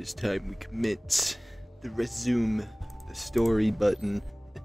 is time we commit the resume the story button.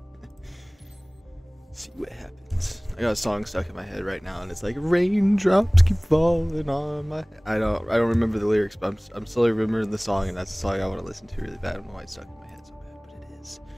See what happens. I got a song stuck in my head right now, and it's like raindrops keep falling on my. I don't. I don't remember the lyrics, but I'm. I'm still remembering the song, and that's the song I want to listen to really bad. I don't know why it's stuck in my head so bad, but it is.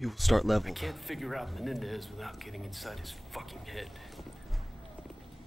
We will start level. I can't figure out Menendez without getting inside his fucking head.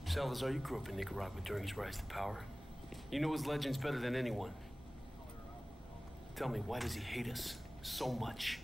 Salazar, you grew up in Nicaragua during his rise to power. You know his legends better than anyone. Tell me, why does he hate us so much?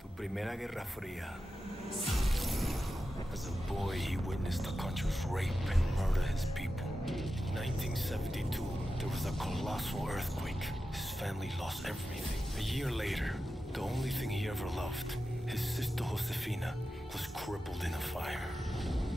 Tu Primera Guerra Fría. As a boy, he witnessed the country's rape and murder his people. In 1972, there was a colossal earthquake. His family lost everything. A year later, the only thing he ever loved, his sister Josefina, was crippled in a fire.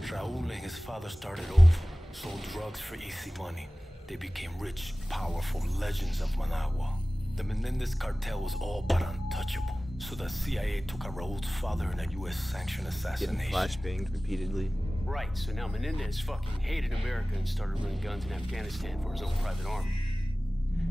Raul and his father started over, sold drugs for easy money. They became rich, powerful legends of Managua. The Menendez cartel was all but untouchable. So the CIA took out Raul's father in a U.S. sanctioned Getting assassination. flashbanged repeatedly. Right, so now Menendez fucking hated America and started running guns in Afghanistan for his own private army.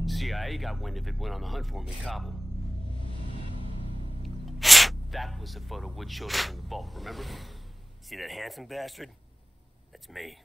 CIA got wind of it, went on the hunt for him in Kabul. That was the photo Wood showed us in the vault, remember? See that handsome bastard? That's me.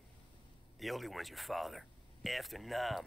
The only one's your father. After Nam.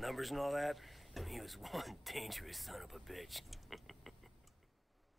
Numbers and all that? He was one dangerous son of a bitch.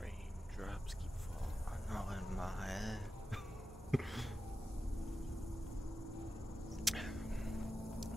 Raindrops keep falling on my head.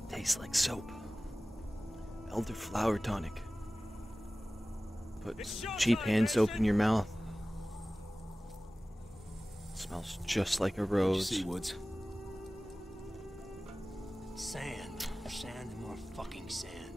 Tastes like soap. Elderflower tonic. Put cheap hand soap in your mouth. Smells just like a rose. See, Woods. Sand. Sand and more fucking sand.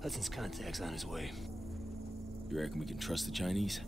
Hudson's contact's on his way. You reckon we can trust the Chinese?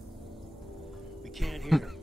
We can't hear him.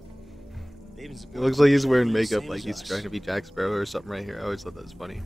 It looks like he's wearing makeup like he's trying to be Jack Sparrow or something right here. I always thought that was funny.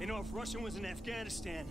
They know if Russia was in Afghanistan,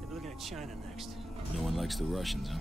they'd be looking at China next. No one likes the Russians, huh?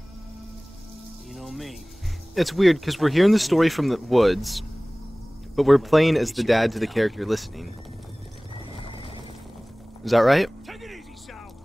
You know me. It's weird because we're hearing the story from the woods, but we're playing as the dad to the character listening. Is that right? Take it easy, Sal.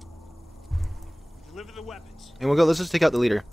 Deliver the weapons. And we'll go. Let's just take out the leader.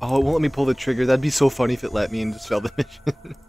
Oh, it won't let me pull the trigger. That'd be so funny if it let me and just failed the mission.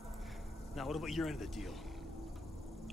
Now, what about your end of the deal?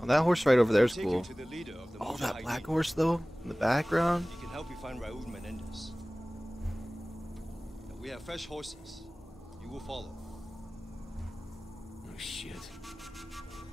oh, that horse right over there is cool. to the the Oh, that black horse though, in the background. He can help you find Raul Menendez. We have fresh horses. You will follow. Oh, shit.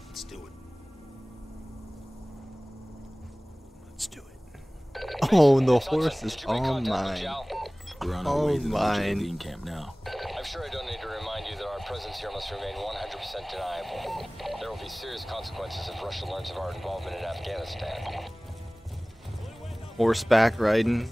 Let's do it. Let's do it. Oh, and the horse is all mine. We're on Oh, our way oh, to the mine. Mujahideen camp now. I'm sure I don't need to remind you that our presence here must remain 100% deniable. There will be serious consequences if Russia learns of our involvement in Afghanistan. Horseback riding.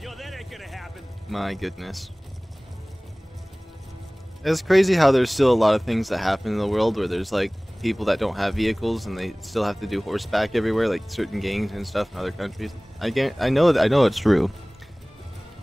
Yo, that ain't gonna happen. My goodness. It's crazy how there's still a lot of things that happen in the world where there's like people that don't have vehicles and they still have to do horseback everywhere, like certain gangs and stuff in other countries. I get, I know, I know it's true.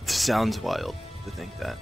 It sounds wild to think that.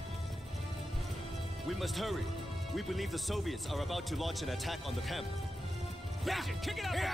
We must hurry. We believe the Soviets are about to launch an attack on the camp. Kick it up here!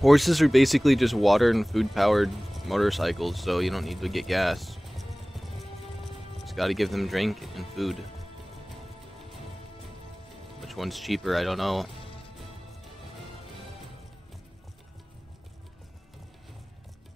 Horses are basically just water and food powered motorcycles, so you don't need to get gas. Just gotta give them drink and food. Which one's cheaper? I don't know.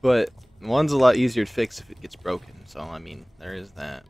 But one's a lot easier to fix if it gets broken, so I mean, there is that.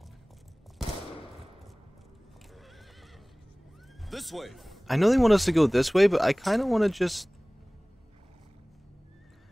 This way. I know they want us to go this way, but I kind of want to just.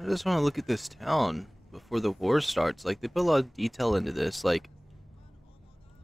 I just want to look at this town before the war starts. Like, they put a lot of detail into this. Like,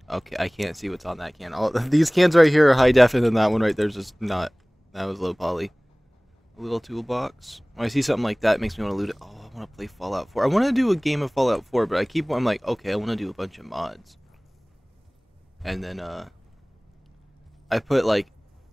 okay, I can't see what's on that can. All, these cans right here are high def, and then that one right there's just not. That was low poly. A little toolbox. When I see something like that, makes me want to loot it. Oh, I want to play Fallout 4. I want to do a game of Fallout 4, but I keep. I'm like, okay, I want to do a bunch of mods. And then, uh. I put like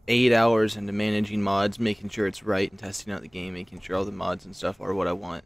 eight hours into managing mods, making sure it's right and testing out the game, making sure all the mods and stuff are what I want.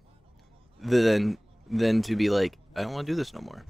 Then, then to be like, I don't want to do this no more.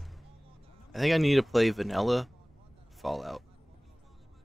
I think I need to play vanilla Fallout.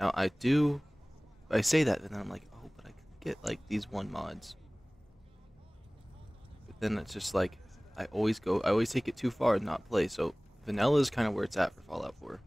Now I do. I say that, and then I'm like, oh, but I could get like these one mods. But then it's just like I always go I always take it too far and not play. So vanilla is kind of where it's at for Fallout 4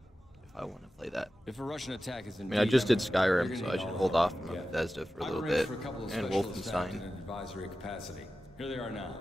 if I want to play that. If a Russian attack is I mean, I just did uh, Skyrim, so I should hold off from Bethesda for a little bit. a And Wolfenstein. in advisory capacity. Here they are now.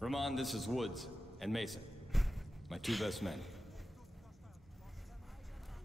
Ramon, this is Woods and Mason, my two best men.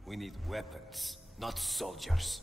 We need weapons, not soldiers.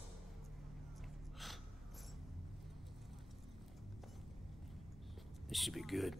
This should be good.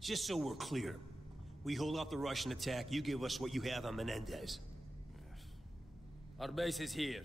Just so we're clear, we hold off the Russian attack, you give us what you have on Menendez. Our base is here.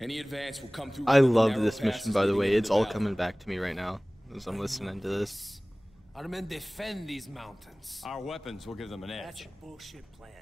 Any advance will come through. I one of the love this mission, by the way. It's the all valley. coming back to me right now as I'm listening to this. Our men defend these mountains. Our weapons will give them an edge. That's edge. a bullshit plan.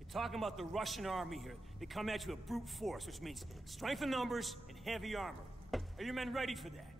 You're talking about the Russian army here. They come at you with brute force, which means strength in numbers and heavy armor. Are your men ready for that?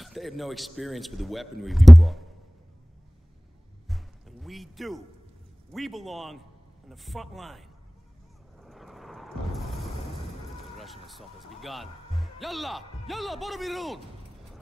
They have no experience with the weaponry we brought. And we do. We belong on the front line. The Russian assault has begun. Yalla! Yalla, Boromirun!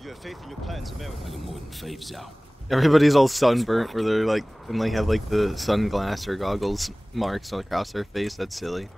You have faith in your plans, America. Like a more than faves out. Everybody's all sunburnt, where they're like, and they have like the sunglass or goggles marks all across their face. That's silly.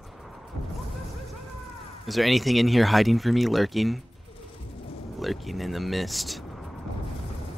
Is there anything in here hiding for me, lurking? Lurking in the mist.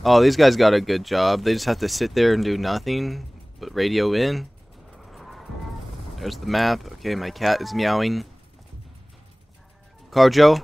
Oh, these guys got a good job. They just have to sit there and do nothing, put radio in. There's the map. Okay, my cat is meowing. Carjo,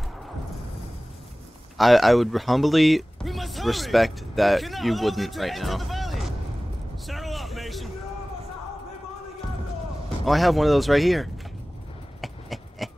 I I would humbly We must hurry. respect that you wouldn't right now. the valley. Settle up, Mason. Oh, I have one of those right here.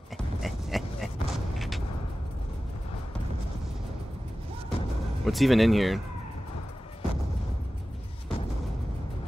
What's even in here?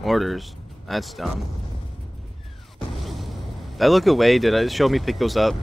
Orders. That's dumb. Did I look away? Did I show me pick those up?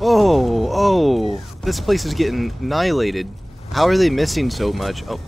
Oh, oh. This place is getting annihilated. How are they missing so much? Oh,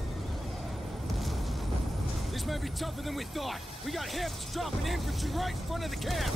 This might be tougher than we thought. We got hips dropping infantry right in front of the camp.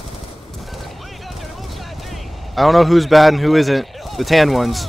I don't know who's bad and who isn't. The tan ones.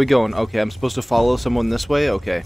We going? Okay, I'm supposed to follow someone this way? Okay.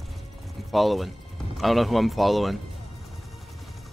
I'm following. I don't know who I'm following.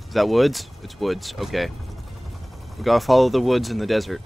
Is that Woods? It's Woods. Okay. We gotta follow the woods in the desert.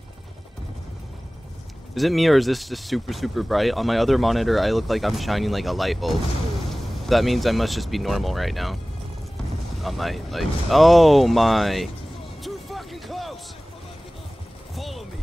Is it me or is this just super, super bright? On my other monitor, I look like I'm shining like a light bulb. That means I must just be normal right now. On my, like, oh my. Too fucking close. Follow me.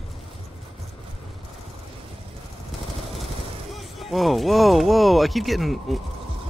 Whoa, whoa, whoa. I keep getting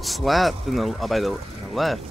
slapped in the, uh, by the, the left.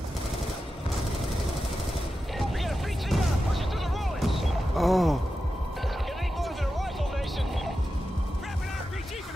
Oh.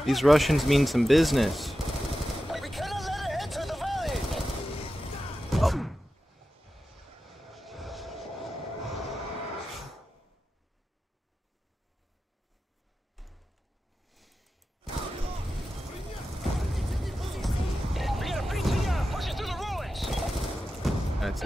These Russians mean some business.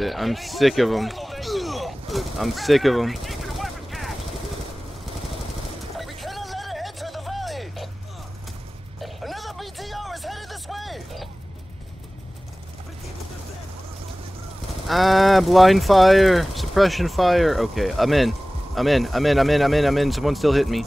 It. I'm sick of them. I'm sick of them. Keep the weapons cache. We cannot let it enter the valley. Another BTR is headed this way. Ah, blind fire, suppression fire. Okay, I'm in. I'm in. I'm in. I'm in. I'm in. I'm in. Someone's still hitting me.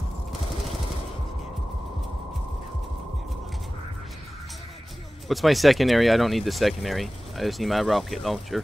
What's my secondary? I don't need the secondary. I just need my rocket launcher.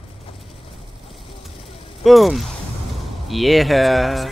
Boom. Yeah.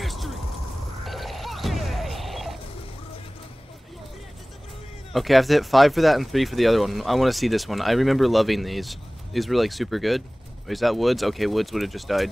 Okay, I have to hit five for that and three for the other one. I want to see this one. I remember loving these. These were like super good. Wait, is that Woods? Okay, Woods would have just died.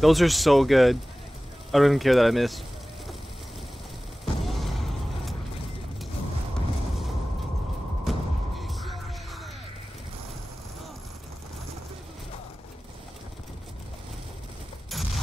Those are so good. I don't even care that I missed.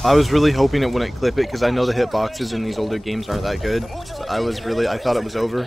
I was really hoping it wouldn't clip it because I know the hitboxes in these older games aren't that good. So I was really, I thought it was over.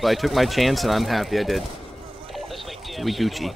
But I took my chance and I'm happy I did. We Gucci.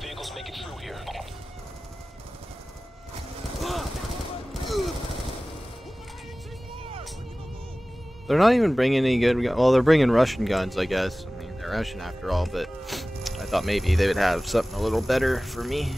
They're not even bringing any good. Well, they're bringing Russian guns, I guess. I mean, they're Russian after all, but I thought maybe they would have something a little better for me.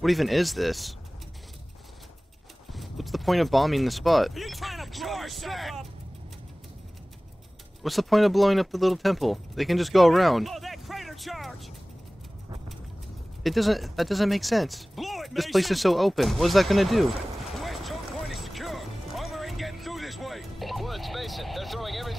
What even is this? What's the point of bombing the spot? What's the point of blowing up the little temple? They can just go around. It doesn't- that doesn't make sense. It, this place is so open. What is that gonna do?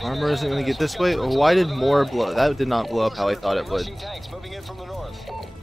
Armor isn't gonna get this way? Why did more blow? That did not blow up how I thought it would.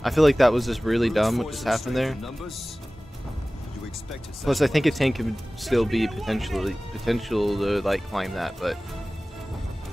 I feel like that was just really dumb what just happened there. Plus, I think a tank could still be potentially potential to like climb that, but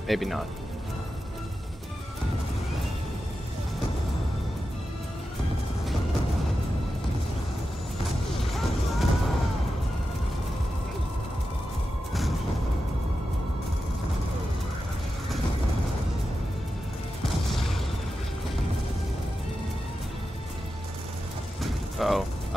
maybe not.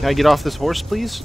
Can I get off this horse, please?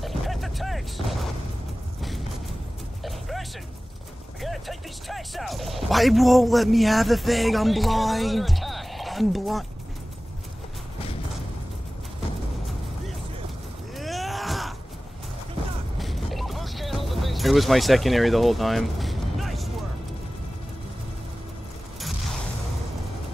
Hit the tanks. Mason, gotta take these tanks out. Why won't let me have the thing? I'm Base is under attack. I'm blind. The Muj can't hold the base. It was my secondary the whole time. Nice work!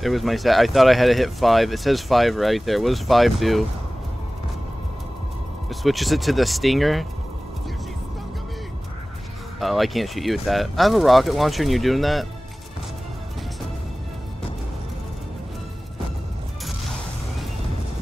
It was my set. I thought I had to hit five. It says five right there. What does five do? It switches it to the Stinger. Oh, I can't shoot you with that. I have a rocket launcher and you're doing that?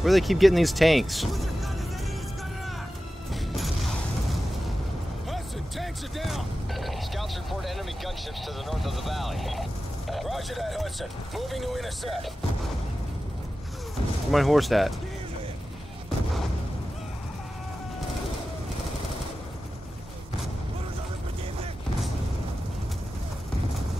Where do they keep getting these tanks? Hudson, tanks are down! Scouts report enemy gunships to the north of the valley. Roger that, Hudson. Moving to intercept. Where my horse at?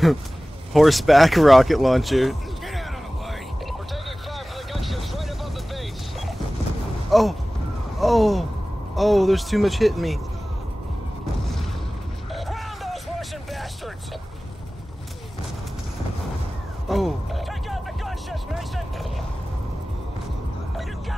Horseback rocket launcher. Get out of the way! We're taking fire from the gunships right above the base. Oh, oh, oh, there's too much hitting me.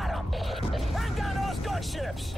Got them. Bring down those gunships.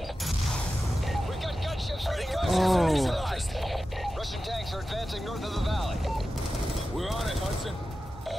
We've got gunships ready. Oh. Neutralized. Russian tanks are advancing north of the valley. We're on it, Hudson.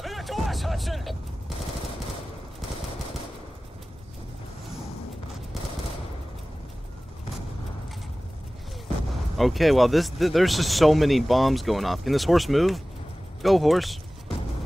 Leave it to us, Hudson. okay. Well, this th there's just so many bombs going off. Can this horse move? Go, horse.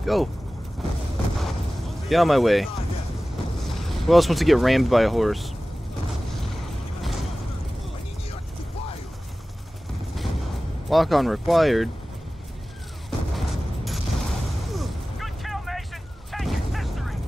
Go. Get out of my way. Who else wants to get rammed by a horse? Lock on required.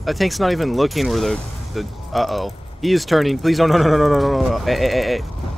That tank's not even looking where the the uh oh. He is turning. Please don't no no no no no no no. Hey, hey, hey, hey.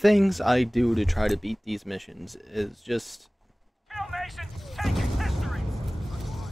things I do to try to beat these missions is just...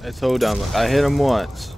It's hold on, look, I hit him once.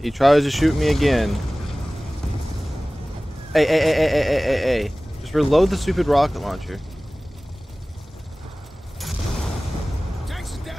He tries to shoot me again. Hey, hey, hey, hey, hey, hey, hey, hey. Just reload the stupid rocket launcher.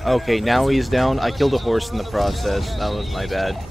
Okay, now he's down. I killed a horse in the process. That was my bad.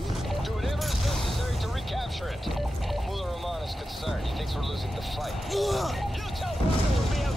Thinks we're losing the fight. You tell from me I'll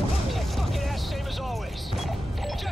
a fucking ass, same as always.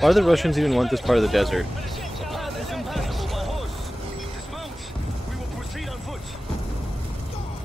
Why do the Russians even want this part of the desert?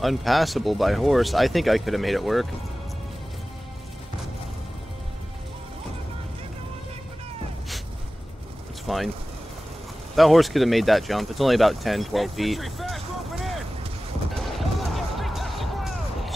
Unpassable by horse. I think I could have made it work. It's fine. That horse could have made that jump. It's only about 10, 12 feet.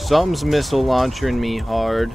Some's missile launching me hard.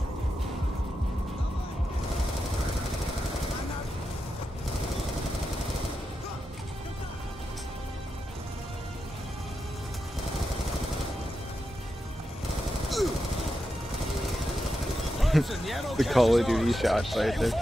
The ammo The cache Call of Duty shots right there.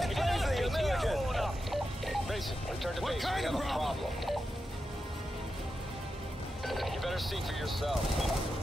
Mason, return to What kind of problem. You better see for yourself.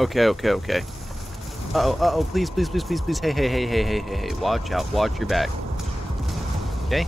Okay, okay, okay. Uh oh, uh oh, please, please, please, please, please. Hey, hey, hey, hey, hey, hey, hey. Watch out, watch your back. Okay?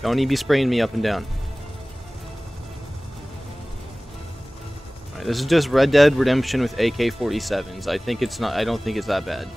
Don't need be spraying me up and down. Alright, this is just Red Dead Redemption with AK 47s. I think it's not, I don't think it's that bad.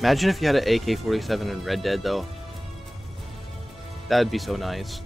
Imagine if you had an AK 47 in Red Dead, though. That'd be so nice.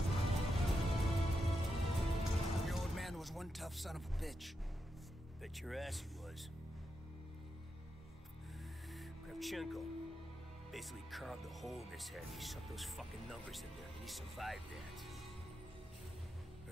His head. He shoved those fucking numbers in there, and he survived that.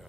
No.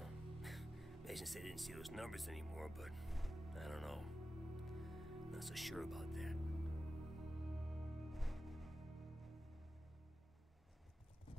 Mason said he didn't see those numbers anymore, but I don't know. Not so sure about that.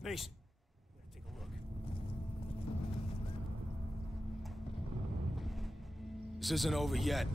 Mason, better take a look. This isn't over yet.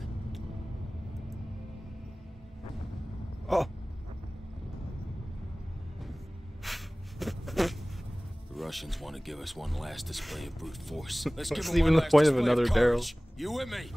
Oh. Russians want to give us one last display of brute force. Let's What's give even the point of another barrel? You with me?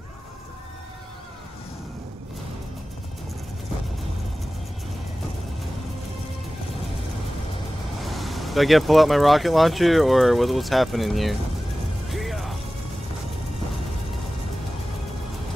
Do I get to pull out my rocket launcher, or what, what's happening here?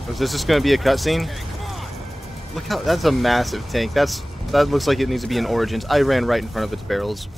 Is this just going to be a cutscene? Hey, come on! Look how that's a massive tank. That's that looks like it needs to be in Origins. I ran right in front of its barrels.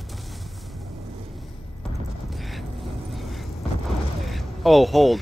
Oh, hold.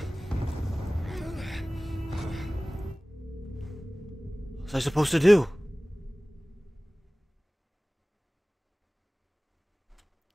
What's I supposed to do?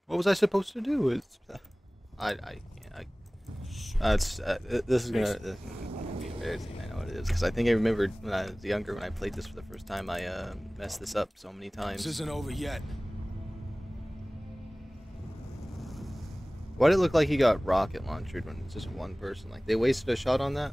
What was I supposed to do? It's, I, I can't. I, that's uh, this is gonna. This is be embarrassing. I know what it is because I think I remembered when I was younger when I played this for the first time. I uh, messed this up so many times. This isn't over yet. Why did it look like he got rocket launched when it's just one person? Like they wasted a shot on that?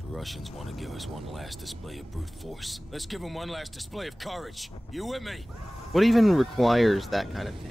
The Russians want to give us one last display of brute force. Let's give them one last display of courage. You with me? What even requires that kind of thing?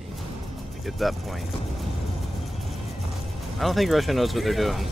to get that point? I don't think Russia knows what they're doing.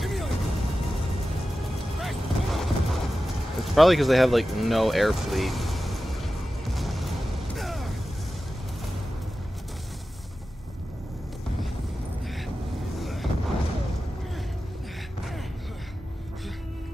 Give me a... Hey, come on! It's probably because they have like no air fleet.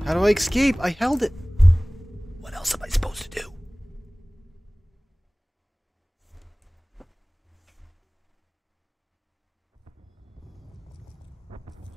How do I escape? I held it. What else am I supposed to do?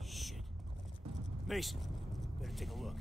Shit. Mason, better take a look.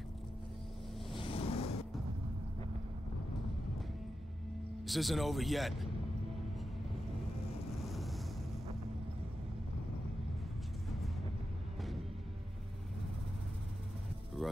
This isn't over yet.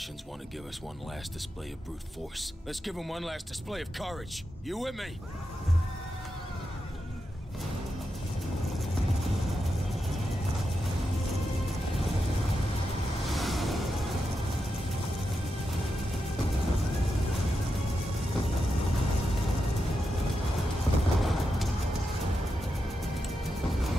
Russians want to give us one last display of brute force. Let's give them one last display of courage. You with me?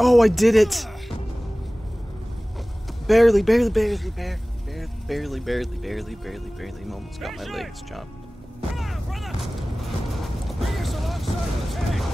Oh, I did it! Barely, barely, barely, barely, barely, barely, barely, barely, barely, barely. Almost got my legs chopped.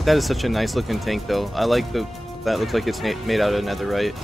That is such a nice looking tank, though. I like the. That looks like it's made out of netherite.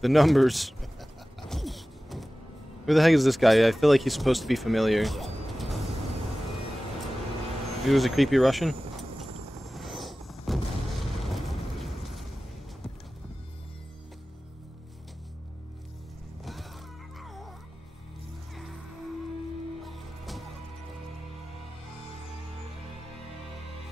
The numbers. Who the heck is this guy? I feel like he's supposed to be familiar. He was a creepy Russian?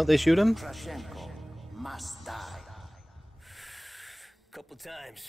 Don't they shoot him? Kravchenko must die. Couple times,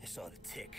I saw the tick.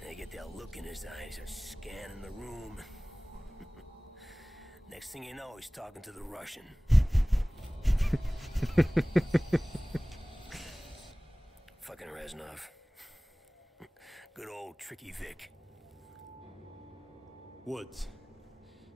And I get that look in his eye, he starts scanning the room. Next thing you know, he's talking to the Russian. Fucking Reznov. Good old Tricky Vic. Woods.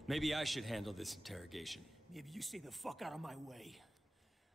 Maybe I should handle this interrogation. Maybe you stay the fuck out of my way.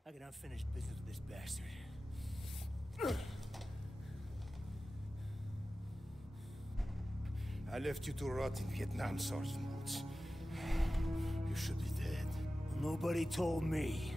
I got unfinished business with this bastard. I left you to rot in Vietnam, Sergeant Woods. You should be dead. Nobody told me.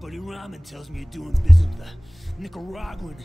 Buddy Rahman tells me you're doing business with a Nicaraguan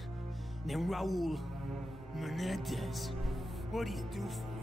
named Raul Menendez. What do you do for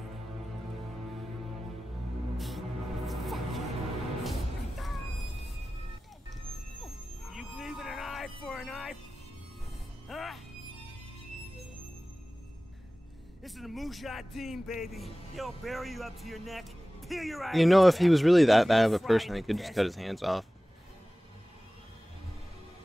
This is a Mujahideen, baby. They'll bury you up to your neck, peel your eyes. You know, if he was really that bad of a person, he could just cut his hands off.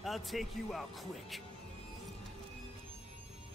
I'll take you out quick.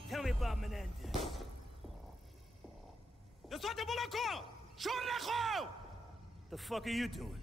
Tell me about Menendez. The fuck are you doing?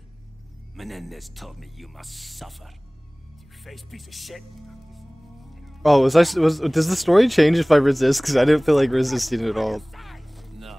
Menendez told me you must suffer. You face piece of shit. Oh, was I? Was does the story change if I resist? Because I didn't feel like resisting at all. No.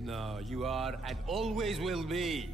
No, you are and always will be.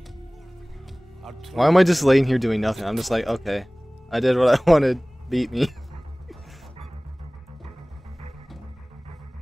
Why am I just laying here doing nothing? I'm just like, okay, I did what I wanted. Beat me.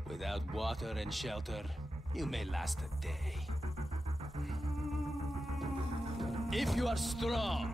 Without water and shelter, you may last a day. If you are strong,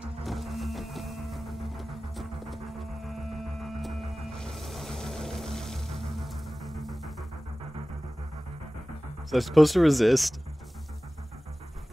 So I'm supposed to resist.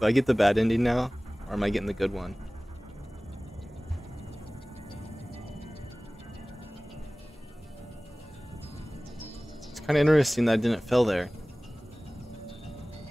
Do I get the bad ending now, or am I getting the good one? It's kind of interesting that I didn't fail there.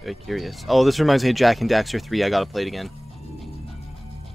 Very curious. Oh, this reminds me of Jak and Daxter 3. I gotta play it again.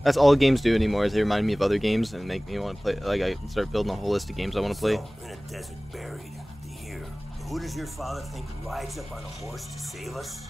That's all games do anymore. Is they remind me of other games and make me want to play. Like I start building a whole list of games I want to play. In a desert buried. Who does your father think rides up on a horse to save us?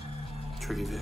Tricky Vic.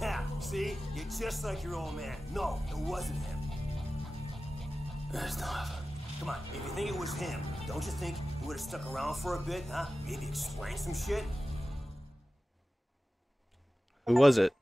Yeah, see? You're just like your old man. No, it wasn't him. That's not. Come on, if you think it was him, don't you think he would have stuck around for a bit, huh? Maybe explain some shit? Who was it?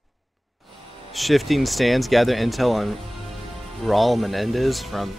Shifting stands gather intel on Raul Menendez from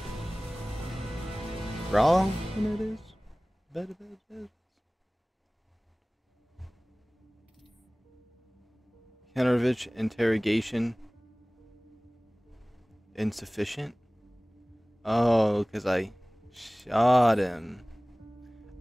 Raul Menendez. Kanovich interrogation insufficient. Oh, because I shot him.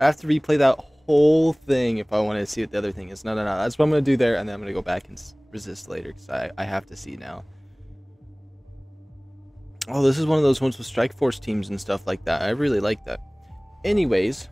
I have to replay that whole thing if I want to see what the other thing is. No, no, no. That's what I'm going to do there, and then I'm going to go back and resist later because I, I have to see now. Oh, this is one of those ones with Strike Force teams and stuff like that. I really like that. Anyways,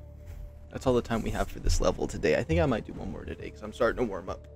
that's all the time we have for this level today. I think I might do one more today because I'm starting to warm up.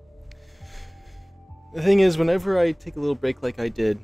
The thing is, whenever I take a little break like I did,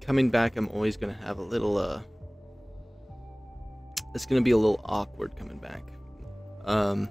coming back, I'm always going to have a little, uh... It's going to be a little awkward coming back. Um,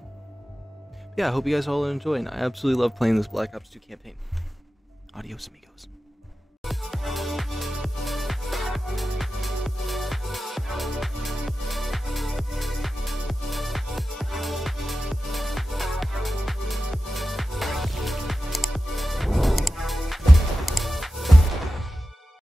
yeah, I hope you guys all are enjoying. I absolutely love playing this Black Ops 2 campaign. Adios, amigos.